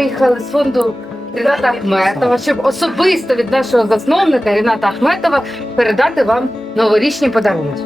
приїхали з фонду Ріната Ахметова, щоб особисто від нашого засновника Ріната Ахметова передати вам новорічні подарунки.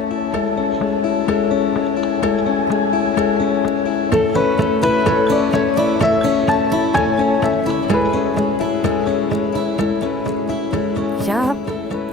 Я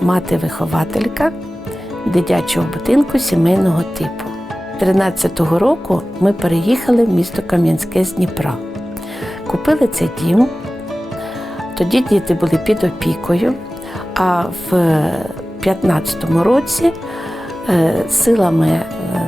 мати-вихователька дитячого будинку сімейного типу. 13-го року ми переїхали в місто Кам'янське з Дніпра. Купили цей дім. Тоді діти були під опікою, а в 15-му році е, силами е,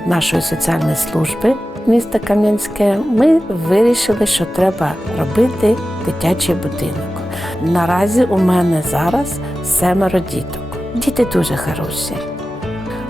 нашої соціальної служби міста Кам'янське ми вирішили, що треба робити дитячий будинок. Наразі у мене зараз семеро діток. Діти дуже хороші.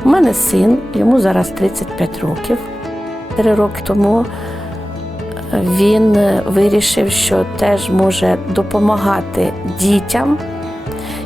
У мене син, йому зараз 35 років. Три роки тому він вирішив, що теж може допомагати дітям,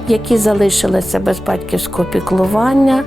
які залишилися без батьківського піклування,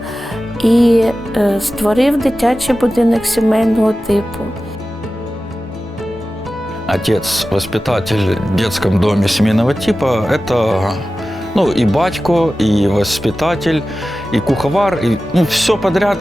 і е, створив дитячий будинок сімейного типу. Отец, воспитатель в детском доме семейного типа, это ну, и батько, и воспитатель, и куховар, и ну, все подряд.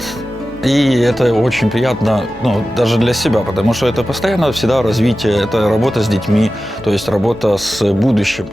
И это очень приятно, ну, даже для себя, потому что это постоянно всегда развитие, это работа с детьми, то есть работа с будущим.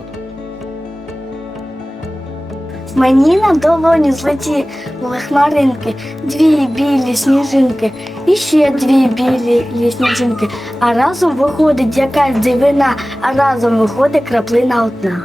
Мені на долоні злеті були хмаринки, дві білі сніжинки і ще дві білі сніжинки. А разом виходить якась дивина, а разом виходить краплина одна.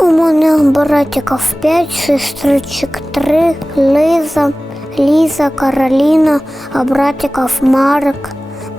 У мене братиків п'ять, сестричок три, Лиза, Ліза, Кароліна, а братиків Марк,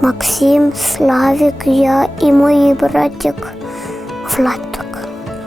Максим, Славік, я і мій братик Владик.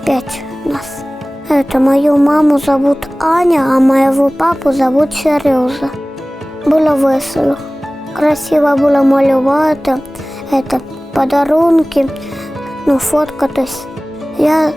Пять нас. Это мою маму зовут Аня, а моего папу зовут Сережа. Було весело. Красиво було малювати, это, подарунки, ну, фоткатись. Я,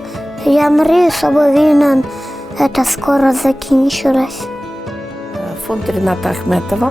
я мрію, щоб війна это, скоро закінчилась. Фонд Ріната Ахметова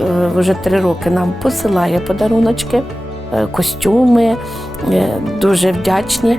е, вже три роки нам посилає подаруночки, е, костюми, е, дуже вдячні.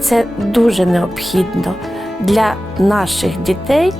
Це дуже необхідно для наших дітей.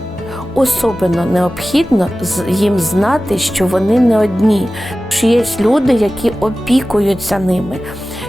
Особливо необхідно їм знати, що вони не одні, що є люди, які опікуються ними,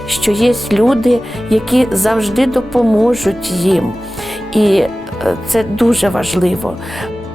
що є люди, які завжди допоможуть їм. І це дуже важливо.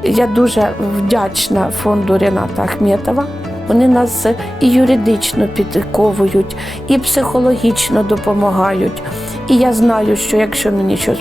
Я дуже вдячна фонду Рената Ахметова. Вони нас і юридично підковують, і психологічно допомагають. І я знаю, що якщо мені щось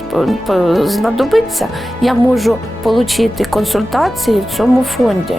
знадобиться, я можу отримати консультації в цьому фонді.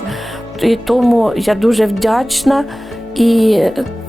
І тому я дуже вдячна, і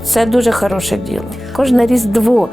це дуже хороше діло. Кожне Різдво,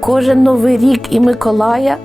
кожен Новий рік і Миколая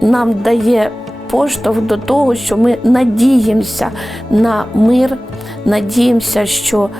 нам дає поштовх до того, що ми надіємося на мир, надіємося, що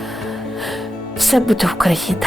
все буде Україна.